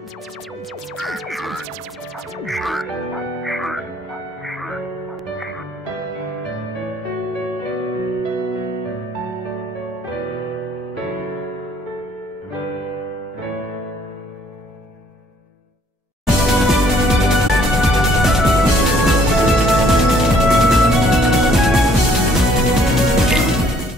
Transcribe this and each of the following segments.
And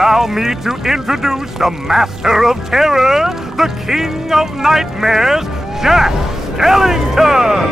allow me to introduce the Master of Terror, the King of Nightmares, Jack Skellington!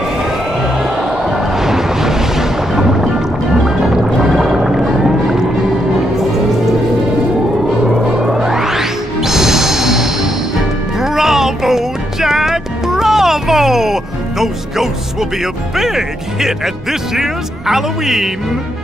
Bravo, Jack! Bravo! Those ghosts will be a big hit at this year's Halloween!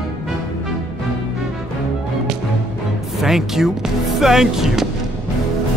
Thank you, thank you.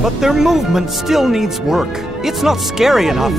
But their movement still needs work. It's not scary enough.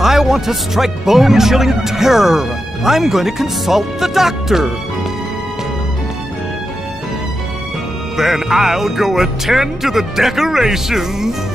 I want to strike bone chilling terror. I'm going to consult the doctor. Then I'll go attend to the decorations.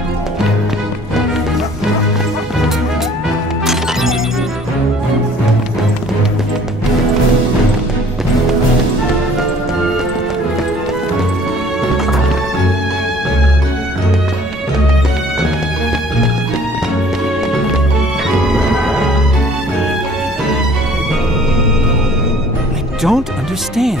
Don't understand.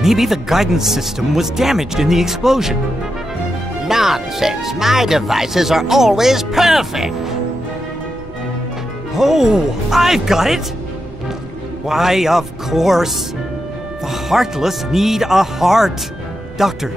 Maybe the guidance system was damaged in the explosion. Nonsense. My devices are always perfect. Oh, I've got it! Why, of course. The heartless need a heart. Doctor,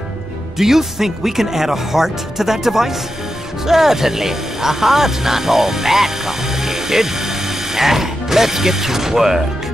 do you think we can add a heart to that device? Certainly. A heart's not all that complicated. Ah, let's get to work.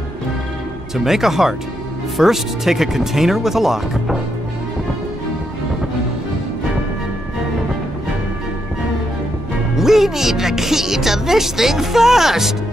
To make a heart, first take a container with a lock. We need the key to this thing first.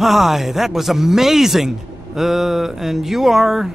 My, that was amazing! Uh, and you are.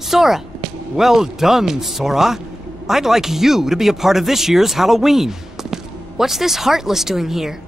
Sora, Well done, Sora. I'd like you to be a part of this year's Halloween. what's this Heartless doing here?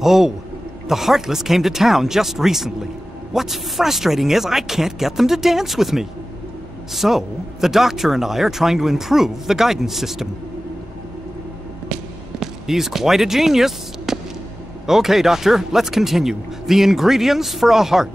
Oh, the Heartless came to town just recently. What's frustrating is I can't get them to dance with me. So, the doctor and I are trying to improve the guidance system. He's quite a genius. Okay, doctor, let's continue. The ingredients for a heart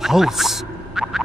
pulse,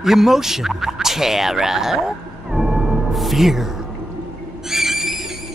emotion, Terror? fear,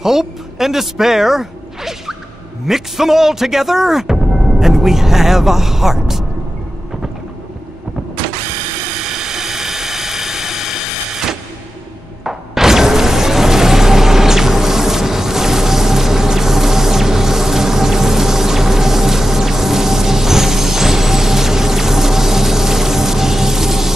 hope, and despair. Mix them all together, and we have a heart.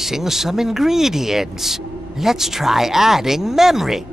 Missing some ingredients. Let's try adding memory.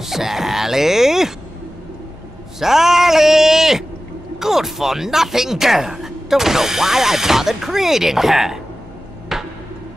Sally? Sally! Good for nothing girl. Don't know why I bothered creating her.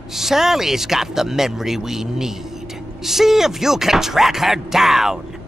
Sally's got the memory we need. See if you can track her down.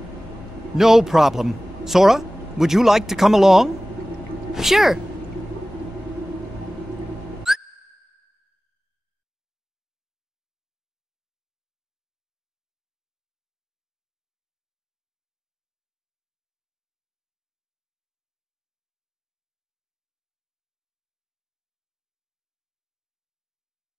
No problem. Sora, would you like to come along? Sure.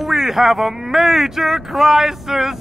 We have a major crisis!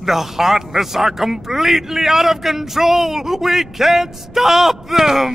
The Heartless are completely out of control! We can't stop them!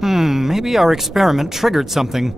Hmm, maybe our experiment triggered something.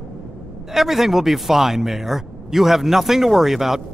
Everything will be fine, Mayor. You have nothing to worry about.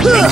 Here!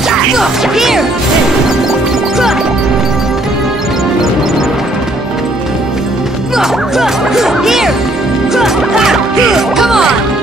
Here! Come on!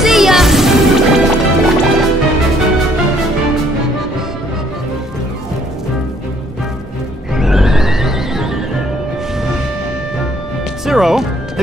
See ya!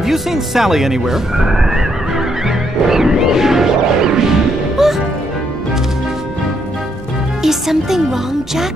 Have you seen Sally anywhere? Is something wrong, Jack?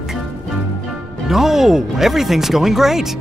No, everything's going great.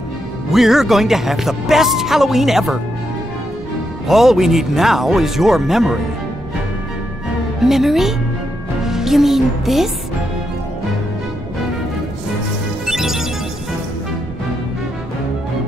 We're going to have the best Halloween ever. All we need now is your memory. Memory? You mean this?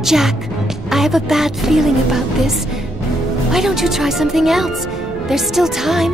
Jack, have a bad feeling about this. Why don't you try something else? There's still time.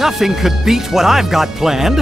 Nothing could beat what I've got planned.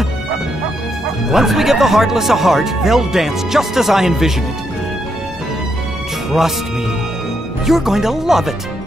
Once we give the Heartless a heart, they'll dance just as I envision it. Trust me, you're going to love it.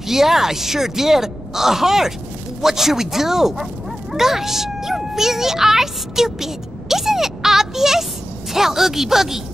Yeah, I sure did. A heart. What should we do? Gosh, you really are stupid. Isn't it obvious? Tell Oogie Boogie.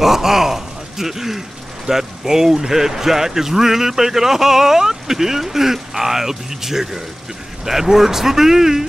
That bonehead Jack is really making a heart. I'll be jiggered. That works for me.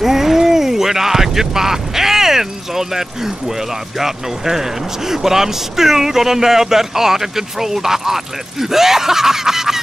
Ooh, when I get my hands on that. Well, I've got no hands, but I'm still gonna nab that heart and control the heartless.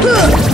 Here!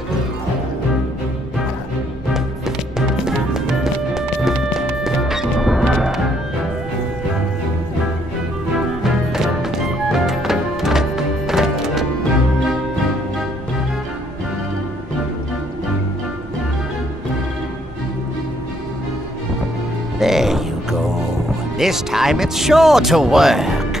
Sure to work.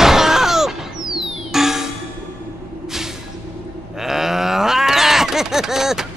Oh! Ah! We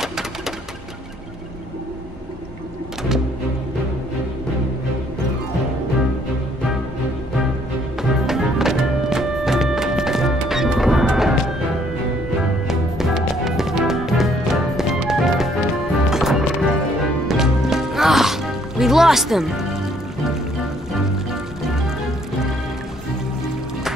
them.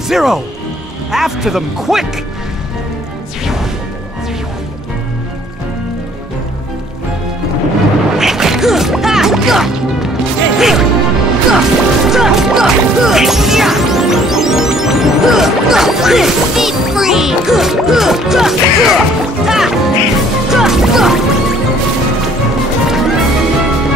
Zero! After them, quick!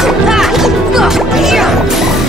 good. Come on!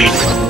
Bitcoin.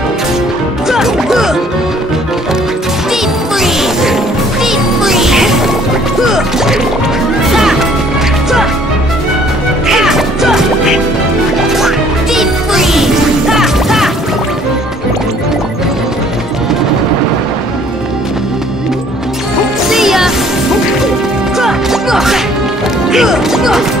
Ugh!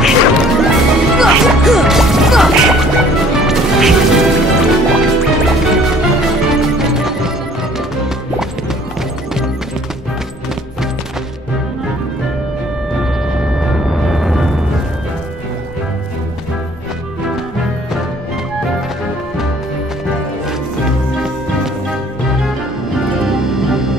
Deep freeze! Deep freeze! Deep freeze! See ya! I knew Oogie Boogie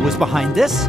was behind this.